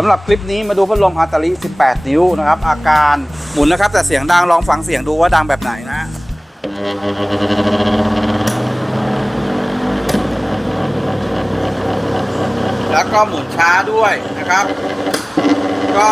สำหรับคลิปนี้มาดูพัดลมฮาตาลิ18 นิ้วนะครับ อาการหมุนนะครับ แต่เสียงดังลองฟังเสียงดูว่าดังแบบไหนนะแล้วก็หมุนช้าด้วยนะครับ ก็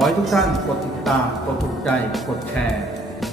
อให้ทุกท่านกดติดตาม กดถูกใจ กดแชร์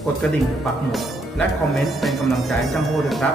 กดกระดิ่งปักหมุด และคอมเมนต์เป็นกำลังใจให้ช่างโฮด้วยครับ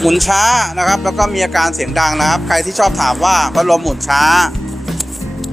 หมุนช้านะครับ แล้วก็มีอาการเสียงดังนะครับ ใครที่ชอบถามว่าพัดลมหมุนช้า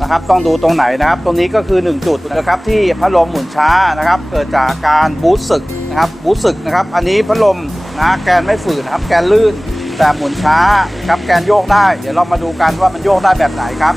นะครับ ต้องดูตรงไหนนะครับ ตรงนี้ก็คือ 1 จุดนะครับที่พัดลมหมุนช้านะครับ เกิดจากการบูสต์สึกนะครับ บูสต์สึกนะครับ อันนี้พัดลมนะแกนไม่ฝืนนะครับ แกนลื่น แต่หมุนช้าครับ แกนโยกได้ เดี๋ยวเรามาดูกันว่ามันโยกได้แบบไหนครับ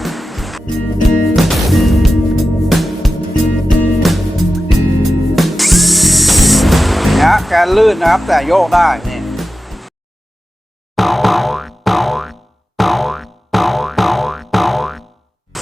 กนลื่นนะครับ แต่โยกได้นี่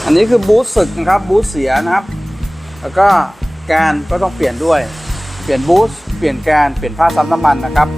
อันนี้คือบูสต์สึกนะครับบูสต์เสียนะครับ แล้วก็แกนก็ต้องเปลี่ยนด้วย เปลี่ยนบูสต์เปลี่ยนแกนเปลี่ยนผ้าซับน้ำมันนะครับ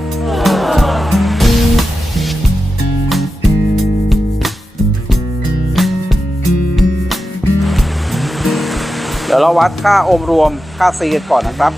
เดี๋ยวเราวัดค่าโอห์มรวมค่าซีก่อนนะครับ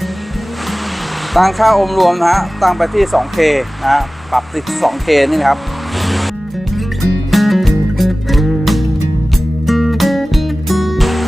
ตั้งค่าโอห์มรวมนะฮะตั้งไปที่ 2K นะฮะปรับติด 2K นี่นะครับ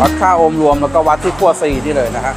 วัดค่าโอห์มรวมแล้วก็วัดที่ขั้ว C นี่เลยนะฮะ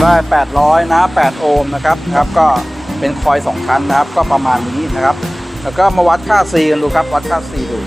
ได้ 800 นะ 8 โอห์มนะครับครับ ก็เป็นคอย 2 ชั้นนะครับ ก็ประมาณนี้นะครับ แล้วก็มาวัดค่า C กันดูครับ วัดค่า C ดู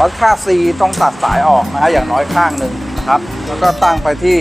วัดค่า C ต้องตัดสายออกนะฮะอย่างน้อยข้างหนึ่งนะครับ แล้วก็ตั้งไปที่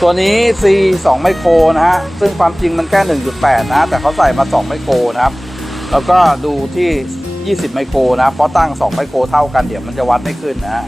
ตัวนี้ C 2ไมโครนะฮะซึ่งความจริงมันแค่ 1.8 นะแต่เขาใส่มา 2 ไมโครนะครับ แล้วก็ดูที่ 20 ไมโครนะเพราะตั้ง 2 ไมโครเท่ากันเดี๋ยวมันจะวัดไม่ขึ้นนะฮะ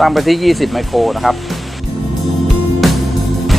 ตั้งไปที่ 20 ไมโครนะครับ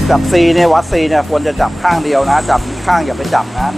จับ C เนี่ยวัด C เนี่ยควรจะจับข้างเดียวนะ จับข้างอย่าไปจับนะ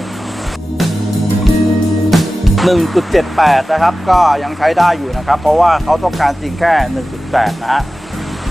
1.78 นะครับ ก็ยังใช้ได้อยู่นะครับ เพราะว่าเขาต้องการจริงแค่ 1.8 นะฮะ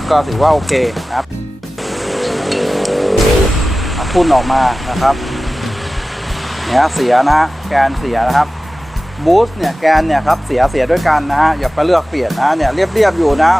ก็ถือว่าโอเคนะครับพุ่นออกมานะครับ เนี่ยเสียนะ แกนเสียนะครับ บูสต์เนี่ยแกนเนี่ยครับเสียเสียด้วยกันนะฮะ อย่าไปเลือกเปลี่ยนนะเนี่ยเรียบๆอยู่นะ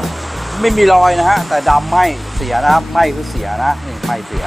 ไม่มีรอยนะฮะ แต่ดำไหมเสียนะครับไหมคือเสียนะ นี่ไหมเสีย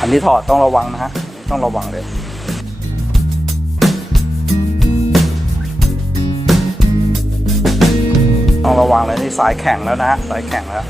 อันนี้ถอดต้องระวังนะฮะ ต้องระวังเลย ต้องระวังเลยนี่สายแข็งแล้วนะฮะสายแข็งแล้ว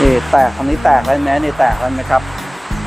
นี่แตกคันนี้แตกได้ไหมนี่แตกได้ไหมครับ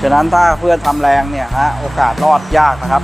ฉะนั้นถ้าเพื่อนทำแรงเนี่ยฮะโอกาสรอดยากนะครับ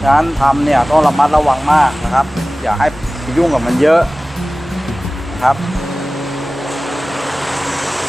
ฉะนั้นทำเนี่ยต้องระมัดระวังมากนะครับ อย่าให้ยุ่งกับมันเยอะนะครับ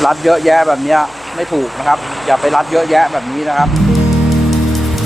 รัดเยอะแยะแบบเนี้ย ไม่ถูกนะครับ อย่าไปรัดเยอะแยะแบบนี้นะครับ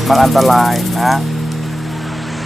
มันอันตรายนะฮะ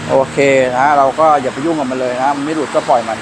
โอเคนะเราก็อย่าไปยุ่งกับมันเลยนะมันไม่หลุดก็ปล่อยมัน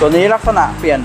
ตัวนี้ลักษณะเปลี่ยน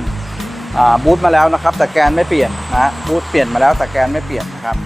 บูทมาแล้วนะครับ แต่แกนไม่เปลี่ยนนะฮะบูทเปลี่ยนมาแล้วแต่แกนไม่เปลี่ยนนะครับ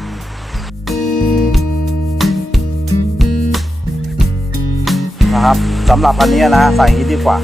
นะครับสำหรับอันนี้นะใส่อย่างนี้ดีกว่า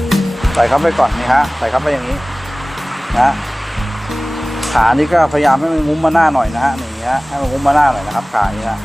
ใส่เข้าไปก่อนนี่ฮะใส่เข้าไปอย่างนี้นะขานี่ก็พยายามให้มันงุ้มมาหน้าหน่อยนะฮะอย่างเงี้ยให้มันงุ้มมาหน้าหน่อยนะครับขานี้นะ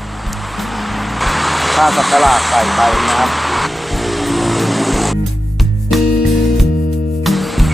ถ้าสักกะลาใส่ไปนะครับ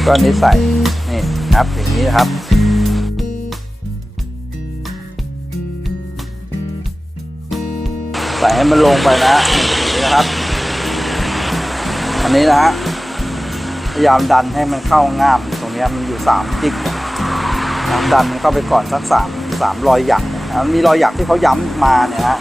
ก็อันนี้ใส่นี่ครับอย่างนี้นะครับใส่ให้มันลงไปนะนี้นะครับ อันนี้นะฮะ ยายามดันให้มันเข้าง่ามตรงนี้มันอยู่สามจิ๊กนะดันมันเข้าไปก่อนสักสามสามรอยหยักนะมันมีรอยหยักที่เขาย้ำมาเนี่ยฮะ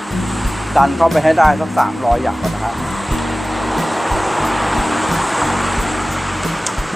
ดันเข้าไปให้ได้สักสามรอยหยักก่อนนะฮะ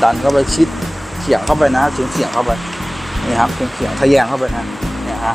ดันเข้าไปชิดเฉียงเข้าไปนะเฉียงเฉียงเข้าไปนี่ครับเฉียงเฉียงทะแยงเข้าไปนะเนี่ยฮะ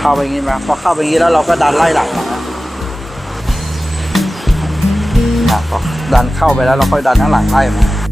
เข้าไปงี้มาพอเข้าไปงี้แล้วเราก็ดันไล่หลังมานะฮะพอดันเข้าไปแล้วเราค่อยดันข้างหลังไล่มา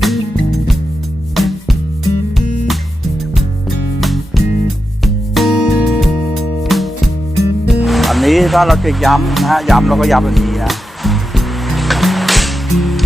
นนี้ถ้าเราจะย้ำนะฮะย้ำเราก็ย้ำแบบนี้นะ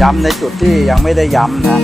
ย้ำในจุดที่ยังไม่ได้ย้ำนะ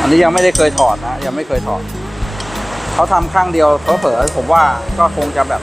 อันนี้ยังไม่ได้เคยถอดนะยังไม่เคยถอดเขาทำข้างเดียวเขาเผลอผมว่าก็คงจะแบบ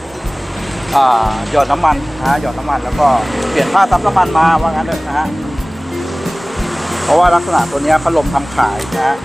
หยอดน้ำมันนะฮะหยอดน้ำมันแล้วก็เปลี่ยนผ้าซับน้ำมันมาว่างั้นเลยนะฮะเพราะว่าลักษณะตัวนี้พัดลมทำขายนะฮะ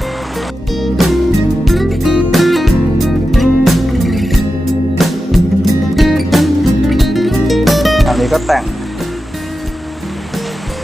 อันนี้ก็แต่ง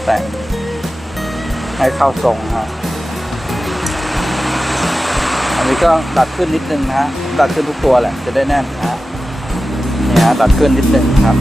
แต่ง ให้เข้าทรงนะฮะอันนี้ก็ดัดขึ้นนิดนึงนะฮะดัดขึ้นทุกตัวแหละจะได้แน่นนะ ฮะนี่ฮะดัดขึ้นนิดนึงครับ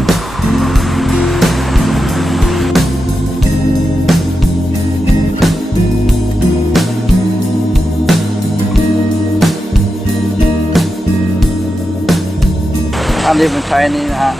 อันนี้มันใช้นี่นะฮะ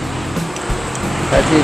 ใช้ที่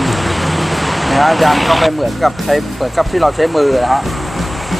นะฮะยันก็ไม่เหมือนกับใช้เหมือนกับที่เราใช้มือนะฮะ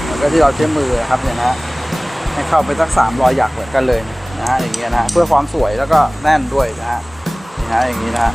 เหมือนกับที่เราใช้มือนะครับเนี่ยนะให้เข้าไปสักสามรอยหยักเหมือนกันเลยนะฮะอย่างเงี้ยนะเพื่อความสวยแล้วก็แน่นด้วยนะฮะ ฮะอย่างนี้นะฮะ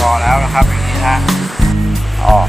พอแล้วนะครับอย่างนี้นะฮะออก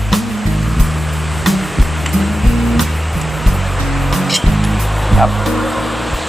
ครับ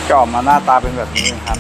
ก็ออกมาหน้าตาเป็นแบบนี้นะครับ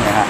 เนี่ยฮะ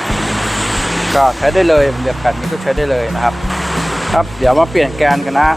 ก็ใช้ได้เลยเหลือบแบบนี้ก็ใช้ได้เลยนะครับ ครับเดี๋ยวมาเปลี่ยนแกนกันนะ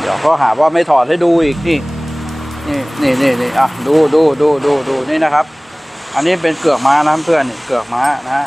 เดี๋ยวก็หาว่าไม่ถอดให้ดูอีกนี่นี่นี่นี่นี่อะดูดูดูดูดูนี่นะครับ อันนี้เป็นเกือกม้านะเพื่อนนี่เกือกม้านะฮะ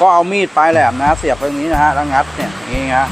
ก็เอามีดปลายแหลมนะ เสียบไปตรงนี้นะฮะแล้วงัดเนี่ยอย่างนี้ฮะ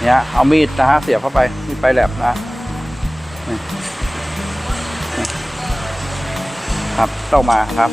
เนี่ยเอามีดนะฮะเสียบเข้าไปมีดปลายแหลมนะ ครับต้องมาครับ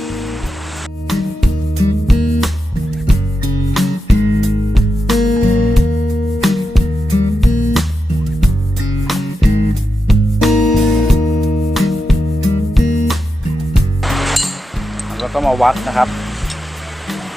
แล้วก็มาวัดนะครับ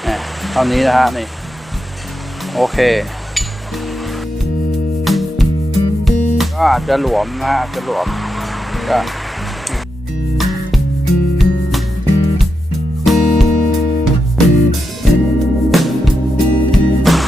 เนี่ยเท่านี้นะฮะนี่ โอเค ก็อาจจะหลวมนะอาจจะหลวมก็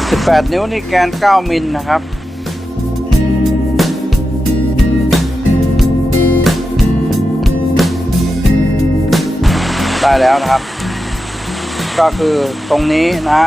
สิบแปดนิ้วนี่แกนเก้ามิลนะครับได้แล้วนะครับ ก็คือตรงนี้นะ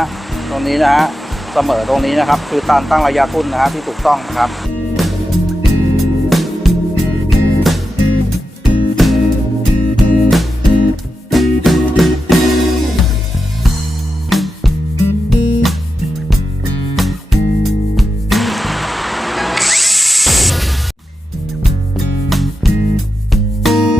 ตรงนี้นะฮะ เสมอตรงนี้นะครับ คือการตั้งระยะทุ่นนะฮะที่ถูกต้องนะครับ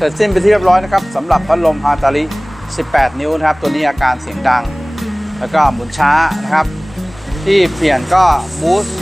เสร็จสิ้นไปที่เรียบร้อยนะครับสำหรับพัดลมฮาตาริ 18 นิ้วนะครับ ตัวนี้อาการเสียงดัง แล้วก็หมุนช้านะครับ ที่เปลี่ยนก็บูสต์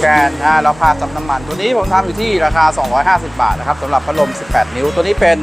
แกนนะแล้วพาซับน้ำมัน ตัวนี้ผมทำอยู่ที่ราคา 250 บาทนะครับสำหรับพัดลม 18 นิ้ว ตัวนี้เป็น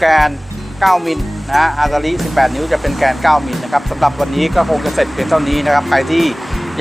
แกน 9 มิลนะฮะฮาตาริ18 นิ้วจะเป็นแกน 9 มิลนะครับสำหรับวันนี้ก็คงจะเสร็จเพียงเท่านี้นะครับ ใครที่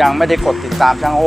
ยังไม่ได้กดติดตามช่างโฮ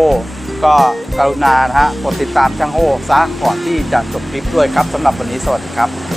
ก็กรุณานะฮะกดติดตามช่างโฮซะก่อนที่จะจบคลิปด้วยครับสำหรับวันนี้สวัสดีครับ